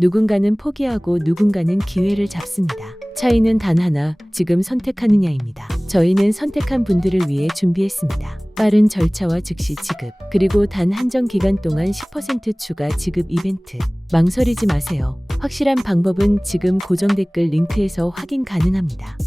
누군가는 포기하고 누군가는 기회를 잡습니다. 차이는 단 하나, 지금 선택하느냐입니다. 저희는 선택한 분들을 위해 준비했습니다. 빠른 절차와 즉시 지급, 그리고 단 한정 기간 동안 10% 추가 지급 이벤트. 망설이지 마세요. 확실한 방법은 지금 고정 댓글 링크에서 확인 가능합니다.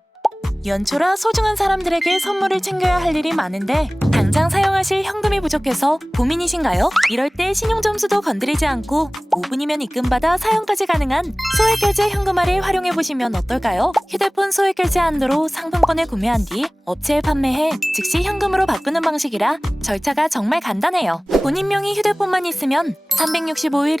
연초라 소중한 사람들에게 선물을 챙겨야 할 일이 많은데 당장 사용하실 현금이 부족해서 고민이신가요? 이럴 때 신용 점수도 건드리지 않고 5분이면 입금받아 사용까지 가능한 소액결제 현금화를 활용해 보시면 어떨까요? 휴대폰 소액결제 한도로 상품권을 구매한 뒤 업체에 판매해 즉시 현금으로 바꾸는 방식이라 절차가 정말 간단해요. 본인 명의 휴대폰만 있으면 365일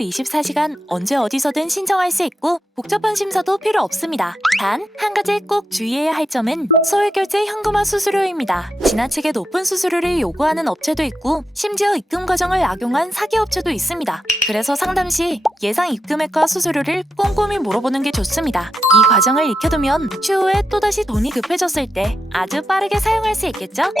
24시간 언제 어디서든 신청할 수 있고 복잡한 심사도 필요 없습니다. 단 한 가지 꼭 주의해야 할 점은 소액결제 현금화 수수료입니다. 지나치게 높은 수수료를 요구하는 업체도 있고 심지어 입금 과정을 악용한 사기 업체도 있습니다. 그래서 상담 시 예상 입금액과 수수료를 꼼꼼히 물어보는 게 좋습니다. 이 과정을 익혀두면 추후에 또다시 돈이 급해졌을 때 아주 빠르게 사용할 수 있겠죠?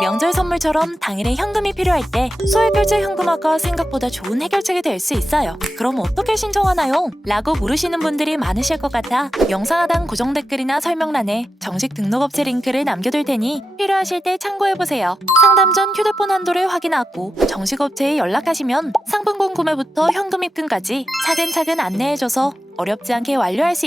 명절 선물처럼 당일에 현금이 필요할 때 소액결제 현금화가 생각보다 좋은 해결책이 될 수 있어요. 그럼 어떻게 신청하나요? 라고 물으시는 분들이 많으실 것 같아 영상 하단 고정 댓글이나 설명란에 정식 등록업체 링크를 남겨둘 테니 필요하실 때 참고해보세요. 상담 전 휴대폰 한도를 확인하고 정식 업체에 연락하시면 상품권 구매부터 현금 입금까지 차근차근 안내해줘서 어렵지 않게 완료할 수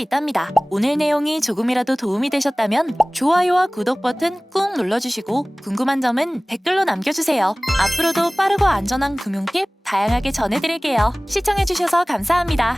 있답니다. 오늘 내용이 조금이라도 도움이 되셨다면 좋아요와 구독 버튼 꾹 눌러주시고 궁금한 점은 댓글로 남겨주세요. 앞으로도 빠르고 안전한 금융 팁 다양하게 전해드릴게요. 시청해주셔서 감사합니다.